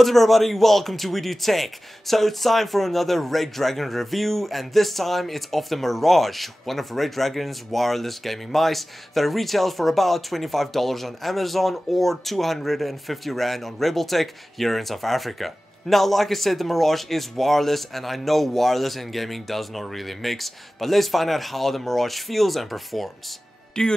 What's up everybody, welcome to We Do Tech. So it's time for another Redragon review and this time it's of the Mirage, one of Redragon's wireless gaming mice that retails for about $25 on Amazon or 250 Rand on Rebel Tech here in South Africa. Now, like I said, the Mirage is wireless, and I know wireless and gaming does not really mix, but let's find out how the Mirage feels and performs. Do you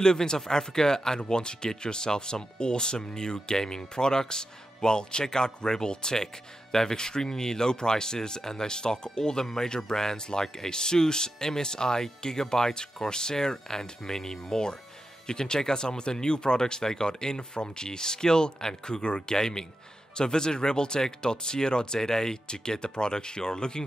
live in South Africa and want to get yourself some awesome new gaming products? Well, check out Rebel Tech. They have extremely low prices and they stock all the major brands like ASUS, MSI, Gigabyte, Corsair and many more. You can check out some of the new products they got in from G-Skill and Cougar Gaming. So visit rebeltech.co.za to get the products you're looking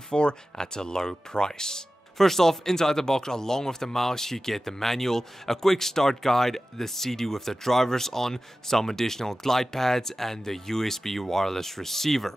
for at a low price. First off, inside the box along with the mouse you get the manual, a quick start guide, the CD with the drivers on, some additional glide pads and the USB wireless receiver.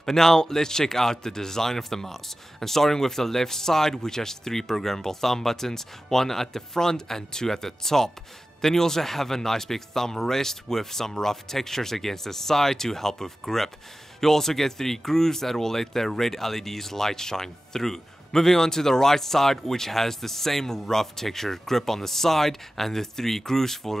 But now let's check out the design of the mouse. And starting with the left side which has three programmable thumb buttons, one at the front and two at the top. Then you also have a nice big thumb rest with some rough textures against the side to help with grip. You also get three grooves that will let the red LEDs light shine through. Moving on to the right side which has the same rough textured grip on the side and the three grooves for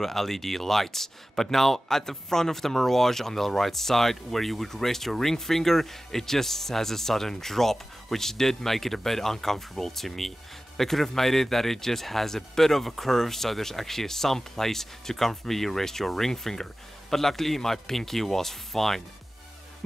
the LED lights. But now at the front of the Mirage on the right side where you would rest your ring finger it just has a sudden drop which did make it a bit uncomfortable to me. They could have made it that it just has a bit of a curve so there's actually some place to comfortably rest your ring finger. But luckily my pinky was fine.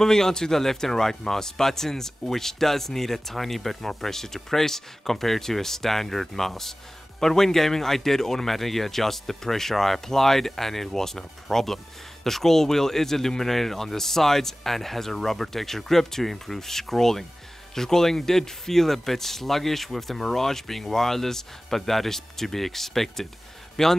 Moving on to the left and right mouse buttons, which does need a tiny bit more pressure to press compared to a standard mouse. But when gaming I did automatically adjust the pressure I applied and it was no problem. The scroll wheel is illuminated on the sides and has a rubber texture grip to improve scrolling. The scrolling did feel a bit sluggish with the Mirage being wireless, but that is to be expected. Behind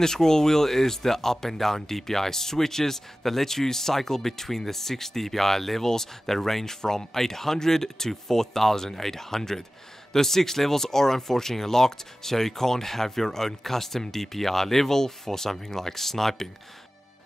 the scroll wheel is the up and down DPI switches that let you cycle between the 6 DPI levels that range from 800 to 4800. Those 6 levels are unfortunately locked so you can't have your own custom DPI level for something like sniping.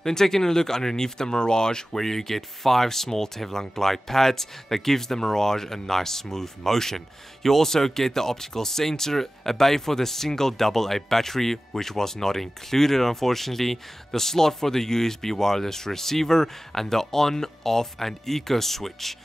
Then taking a look underneath the Mirage where you get 5 small Teflon glide pads that gives the Mirage a nice smooth motion. You also get the optical sensor, a bay for the single AA battery which was not included unfortunately, the slot for the USB wireless receiver and the on, off and eco switch.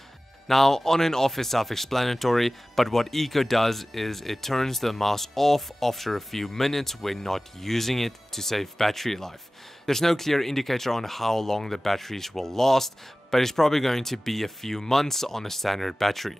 Now on and off is self-explanatory, but what Eco does is it turns the mouse off after a few minutes when not using it to save battery life. There's no clear indicator on how long the batteries will last, but it's probably going to be a few months on a standard battery.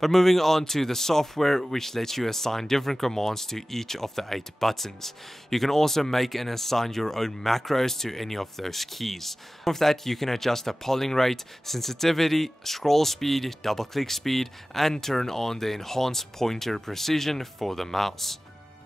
But moving on to the software which lets you assign different commands to each of the 8 buttons. You can also make and assign your own macros to any of those keys. With that you can adjust the polling rate, sensitivity, scroll speed, double click speed and turn on the enhanced pointer precision for the mouse.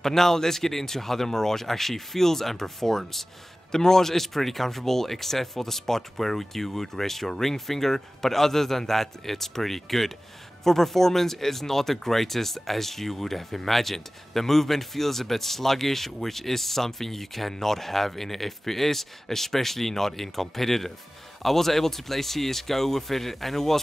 But now let's get into how the Mirage actually feels and performs. The Mirage is pretty comfortable except for the spot where you would rest your ring finger, but other than that it's pretty good. For performance, it's not the greatest as you would have imagined. The movement feels a bit sluggish, which is something you cannot have in an FPS, especially not in competitive. I was able to play CSGO with it and it was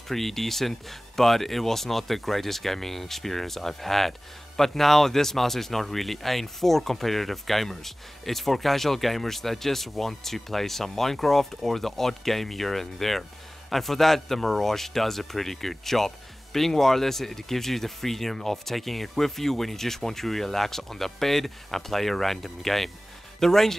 pretty decent, but it was not the greatest gaming experience I've had. But now this mouse is not really aimed for competitive gamers. It's for casual gamers that just want to play some Minecraft or the odd game here and there. And for that the Mirage does a pretty good job. Being wireless, it gives you the freedom of taking it with you when you just want to relax on the bed and play a random game. The range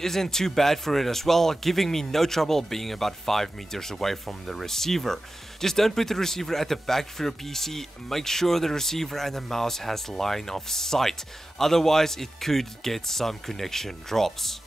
isn't too bad for it as well, giving me no trouble being about 5 meters away from the receiver. Just don't put the receiver at the back of your PC, make sure the receiver and the mouse has line of sight, otherwise it could get some connection drops.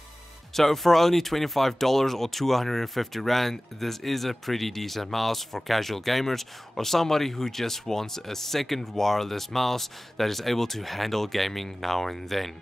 So for only $25 or 250 Rand, this is a pretty decent mouse for casual gamers or somebody who just wants a second wireless mouse that is able to handle gaming now and then.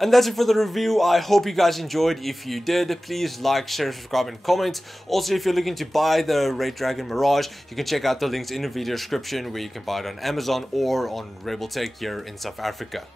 And that's it for the review. I hope you guys enjoyed. If you did, please like, share, subscribe, and comment. Also, if you're looking to buy the Redragon Mirage, you can check out the links in the video description where you can buy it on Amazon or on Rebel Tech here in South Africa.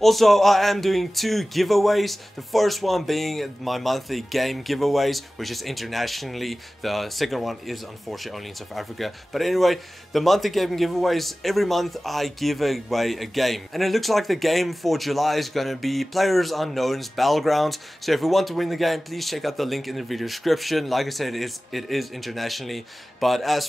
Also, I am doing two giveaways. The first one being my monthly game giveaways, which is internationally. The second one is unfortunately only in South Africa. But anyway, the monthly game giveaways, every month I give away a game. And it looks like the game for July is going to be Players Unknown's Battlegrounds. So if you want to win the game, please check out the link in the video description. Like I said, it is, it is internationally. But as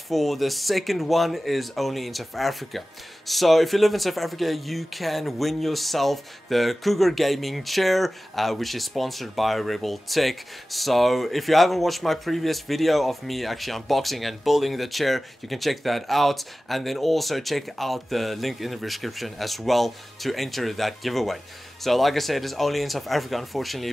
for the second one is only in South Africa. So if you live in South Africa, you can win yourself the Cougar Gaming Chair, uh, which is sponsored by Rebel Tech. So if you haven't watched my previous video of me actually unboxing and building the chair, you can check that out. And then also check out the link in the description as well to enter that giveaway. So like I said, it's only in South Africa unfortunately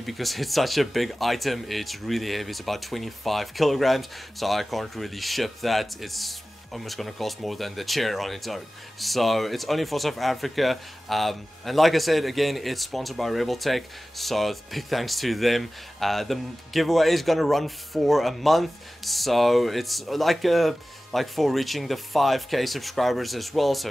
because it's such a big item. It's really heavy. It's about 25 kilograms. So I can't really ship that. It's almost going to cost more than the chair on its own. So it's only for South Africa. Um, and like I said, again, it's sponsored by Rebel Tech. So big thanks to them. Uh, the giveaway is going to run for a month. So it's like a like for reaching the 5k subscribers as well. So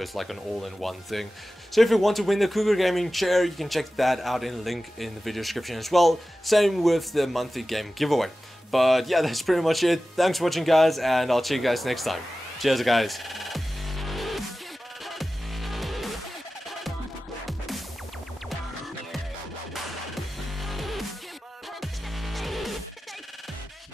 it's like an all-in-one thing. So if you want to win the Cougar Gaming chair, you can check that out in the link in the video description as well. Same with the monthly game giveaway. But yeah, that's pretty much it. Thanks for watching guys, and I'll see you guys next time. Cheers, guys.